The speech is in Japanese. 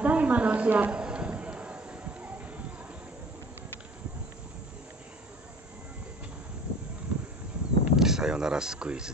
ただいまの試合。さよならスクイズ。